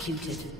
executed.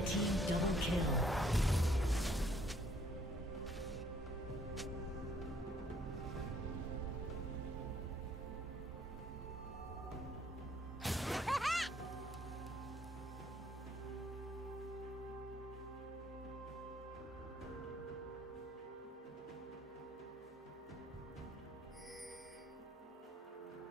Rampage.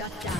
Shut down.